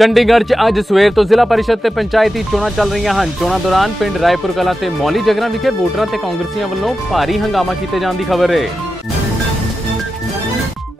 ਚੰਡੀਗੜ੍ਹ 'ਚ ਅੱਜ ਸਵੇਰ ਤੋਂ ਜ਼ਿਲ੍ਹਾ ਪਰਿਸ਼ਦ ਤੇ ਪੰਚਾਇਤੀ ਚੋਣਾਂ ਚੱਲ ਰਹੀਆਂ ਹਨ। ਚੋਣਾਂ ਦੌਰਾਨ ਪਿੰਡ ਰਾਏਪੁਰ ਕਲਾਂ ਤੇ ਮੌਲੀ ਜਗਰਾਂ ਵਿਖੇ ਵੋਟਰਾਂ ਤੇ ਕਾਂਗਰਸੀਆਂ ਵੱਲੋਂ ਭਾਰੀ ਹੰਗਾਮਾ ਕੀਤੇ ਜਾਣ ਦੀ ਖਬਰ ਹੈ।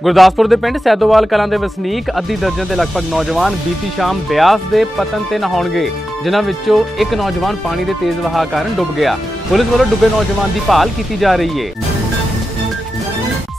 ਗੁਰਦਾਸਪੁਰ ਦੇ ਪਿੰਡ ਸੈਦੋਵਾਲ ਕਲਾਂ ਦੇ ਵਸਨੀਕ ਅੱਧੀ ਦਰਜਨ ਦੇ ਲਗਭਗ ਨੌਜਵਾਨ ਬੀਤੀ ਸ਼ਾਮ ਬਿਆਸ ਦੇ ਪਤਨ ਤੇ ਨਹਾਉਣਗੇ, ਜਿਨ੍ਹਾਂ ਵਿੱਚੋਂ ਇੱਕ ਨੌਜਵਾਨ ਪਾਣੀ ਦੇ ਤੇਜ਼ ਵਹਾਅ ਕਾਰਨ ਡੁੱਬ ਗਿਆ। ਪੁਲਿਸ ਵੱਲੋਂ ਡੁੱਬੇ ਨੌਜਵਾਨ ਦੀ ਭਾਲ ਕੀਤੀ ਜਾ ਰਹੀ ਹੈ।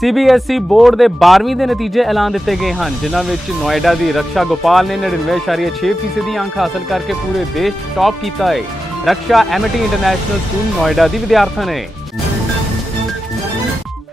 ਸੀਬੀਐਸਈ ਬੋਰਡ ਦੇ 12ਵੀਂ ਦੇ ਨਤੀਜੇ ਐਲਾਨ ਦਿੱਤੇ ਗਏ ਹਨ, ਜਿਨ੍ਹਾਂ ਵਿੱਚ ਨੋਇਡਾ ਦੀ ਰਕਸ਼ਾ ਗੋਪਾਲ ਨੇ 99.6% ਦੀ ਅੰਕ ਹਾਸਲ ਕਰਕੇ ਪੂਰੇ ਦੇਸ਼ 'ਚ ਟੌਪ ਕੀਤਾ ਹੈ Raksha Amity international school Noida ਦੀ ਵਿਦਿਆਰਥਣ ਹੈ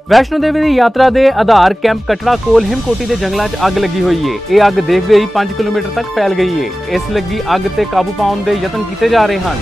ਵੈਸ਼ਨੋ ਦੇਵੀ ਦੀ ਯਾਤਰਾ ਦੇ ਆਧਾਰ ਕੈਂਪ ਕਟੜਾ ਕੋਲ ਹਿਮਕੋਟੀ ਦੇ ਜੰਗਲਾਂ 'ਚ ਅੱਗ ਲੱਗੀ ਹੋਈ ਏ। ਇਹ ਅੱਗ ਦੇਖਦੇ ਹੀ 5 ਕਿਲੋਮੀਟਰ ਤੱਕ ਫੈਲ ਗਈ ਏ। ਇਸ ਲੱਗੀ ਅੱਗ ਤੇ ਕਾਬੂ ਪਾਉਣ ਦੇ ਯਤਨ ਕੀਤੇ ਜਾ ਰਹੇ ਹਨ।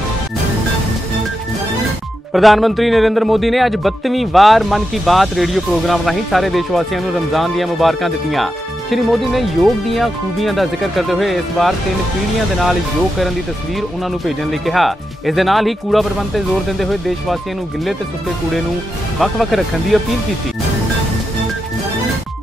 ਪ੍ਰਧਾਨ ਮੰਤਰੀ ਨਰਿੰਦਰ ਮੋਦੀ ਨੇ ਅੱਜ 32ਵੀਂ ਵਾਰ ਮਨ ਕੀ ਬਾਤ ਰੇਡੀਓ ਪ੍ਰੋਗਰਾਮ ਰਾਹੀਂ ਸਾਰੇ ਦੇਸ਼ ਵਾਸੀਆਂ ਨੂੰ ਰਮਜ਼ਾਨ ਦੀਆਂ ਮੁਬਾਰਕਾਂ ਦਿੱਤੀਆਂ। ਸ਼੍ਰੀ ਮੋਦੀ ਨੇ ਯੋਗ ਦੀਆਂ ਖੂਬੀਆਂ ਦਾ ਜ਼ਿਕਰ ਕਰਦੇ ਹੋਏ ਇਸ ਵਾਰ ਤਿੰਨ ਪੀੜ੍ਹੀਆਂ ਦੇ ਨਾਲ ਯੋਗ ਕਰਨ ਦੀ ਤਸਵੀਰ ਉਹਨਾਂ ਨੂੰ ਭੇਜਣ ਲਈ ਕਿਹਾ। ਇਸ ਦੇ ਨਾਲ ਹੀ ਕੂੜਾ ਪ੍ਰਬੰਧ ਤੇ ਜ਼ੋਰ ਦਿੰਦੇ ਹੋਏ ਦੇਸ਼ ਵਾਸੀਆਂ ਨੂੰ ਗਿੱਲੇ ਤੇ ਸੁੱਕੇ ਕੂੜੇ ਨੂੰ ਵੱਖ-ਵੱਖ ਰੱਖਣ ਦੀ ਅਪੀਲ ਕੀਤੀ।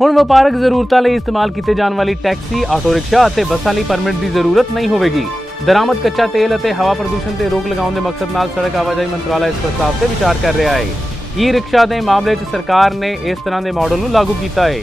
ਹੁਣ ਵਪਾਰਕ ਜ਼ਰੂਰਤਾਂ ਲਈ ਇਸਤੇਮਾਲ ਕੀਤੇ ਜਾਣ ਵਾਲੀ ਟੈਕਸੀ, ਆਟੋ ਰਿਕਸ਼ਾ ਅਤੇ ਬੱਸਾਂ ਲਈ ਪਰਮਿਟ ਦੀ ਜ਼ਰੂਰਤ ਨਹੀਂ ਹੋਵੇਗੀ। ਦਰਾਮਦ ਕੱਚਾ ਤੇਲ ਅਤੇ ਹਵਾ ਪ੍ਰਦੂਸ਼ਣ ਤੇ ਰੋਕ ਲਗਾਉਣ ਦੇ ਮਕਸਦ ਨਾਲ ਸੜਕ ਆਵਾਜਾਈ ਮੰਤਰਾਲਾ ਇਸ ਪ੍ਰਸਤਾਵ ਤੇ ਵਿਚਾਰ ਕਰ ਰਿਹਾ ਹੈ। ਈ ਰਿਕਸ਼ਾ ਦੇ ਮਾਮਲੇ 'ਚ ਸਰਕਾਰ ਨੇ ਇਸ ਤਰ੍ਹਾਂ ਦੇ ਮਾਡਲ ਨੂੰ ਲਾਗੂ ਕੀਤਾ ਹੈ।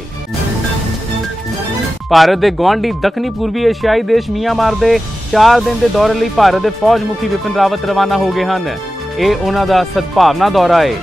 ਭਾਰਤ ਦੇ ਗਵਾਂਢੀ ਦੱਖਣੀ ਪੂਰਬੀ ਏਸ਼ੀਆਈ ਦੇਸ਼ ਮਿਆਂਮਾਰ ਦੇ 4 ਦਿਨ ਦੇ ਦੌਰੇ ਲਈ ਭਾਰਤ ਦੇ ਫੌਜ ਮੁਖੀ ਵਿਪਨ ਰਾਵਤ ਰਵਾਨਾ ਹੋ ਗਏ ਹਨ। ਇਹ ਉਹਨਾਂ ਦਾ ਸਦਭਾਵਨਾ ਦੌਰਾ ਹੈ।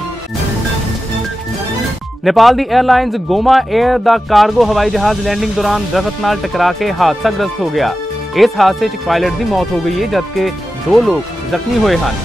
ਨੇਪਾਲ ਦੀ 에ਅਰਲਾਈਨਸ ਗੋਮਾ 에ਅਰ ਦਾ ਕਾਰਗੋ ਹਵਾਈ ਜਹਾਜ਼ ਲੈਂਡਿੰਗ ਦੌਰਾਨ ਦਰਖਤ ਨਾਲ ਟਕਰਾ ਕੇ ਹਾਦਸਾਗ੍ਰਸਤ ਹੋ ਗਿਆ ਇਸ ਹਾਦਸੇ 'ਚ ਪਾਇਲਟ ਦੀ ਮੌਤ ਹੋ ਗਈ ਹੈ, ਜਦਕਿ ਦੋ ਲੋਕ ਜ਼ਖਮੀ ਹੋਏ ਹਨ।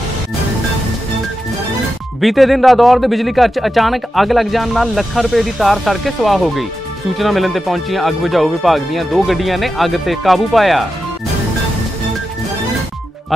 ਬੀਤੇ ਦਿਨ ਰਾਦੌਰ ਦੇ ਬਿਜਲੀ ਘਰ 'ਚ ਅਚਾਨਕ ਅੱਗ ਲੱਗ ਜਾਣ ਨਾਲ ਲੱਖਾਂ ਰੁਪਏ ਦੀ ਤਾਰ ਸੜ ਕੇ ਸਵਾਹ ਹੋ ਗਈ। ਸੂਚਨਾ ਮਿਲਣ ਤੇ ਪਹੁੰਚੀਆਂ ਅੱਗ ਬੁਝਾਊ ਵਿਭਾਗ ਦੀਆਂ ਦੋ ਗੱਡੀਆਂ ਨੇ ਅੱਗ ਤੇ ਕਾਬੂ ਪਾਇਆ।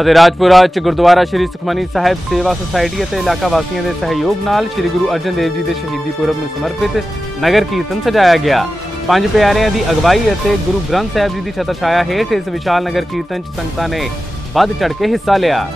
ਅਤੇ ਰਾਜਪੁਰਾ ਚ ਗੁਰਦੁਆਰਾ ਸ਼੍ਰੀ ਸੁਖਮਨੀ ਸਾਹਿਬ ਸੇਵਾ ਸੁਸਾਇਟੀ ਅਤੇ ਇਲਾਕਾ ਵਾਸੀਆਂ ਦੇ ਸਹਿਯੋਗ ਨਾਲ ਸ਼੍ਰੀ ਗੁਰੂ ਅਰਜਨ ਦੇਵ ਜੀ ਦੇ ਸ਼ਹੀਦੀ ਪੁਰਬ ਨੂੰ ਸਮਰਪਿਤ ਨਗਰ ਕੀਰਤਨ ਸਜਾਇਆ ਗਿਆ। ਪੰਜ ਪਿਆਰਿਆਂ ਦੀ ਅਗਵਾਈ ਅਤੇ ਗੁਰੂ ਗ੍ਰੰਥ ਸਾਹਿਬ ਜੀ ਦੀ ਛਤਰ ਛਾਇਆ ਹੇਠ ਇਸ ਵਿਸ਼ਾਲ ਨਗਰ ਕੀਰਤਨ ਚ ਸੰਗਤਾਂ ਨੇ ਵੱਧ ਚੜ ਕੇ ਹਿੱਸਾ ਲਿਆ।